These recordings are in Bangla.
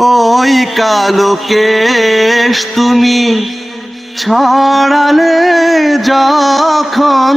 ওই কালো কেশ তুমি ছড়ালে যখন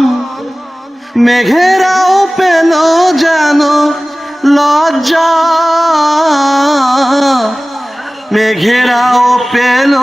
মেঘেরাও পেল যেন লজ্জা। মেঘেরাও পেল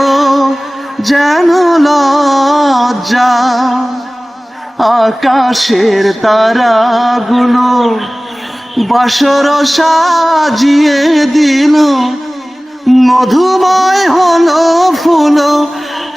যেন লজ্জা। আকাশের তারাগুলো বাসর সাজিয়ে দিল মধুময় হলো ফুল,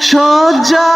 সজ্জা।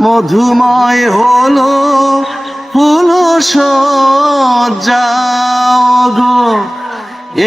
মধুময় হলো ফুল, সজ্জা। গো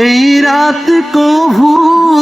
এই রাত কভু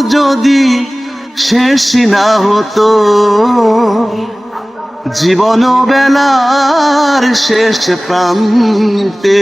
যদি শেষ না হতো জীবন বেলার শেষ প্রান্তে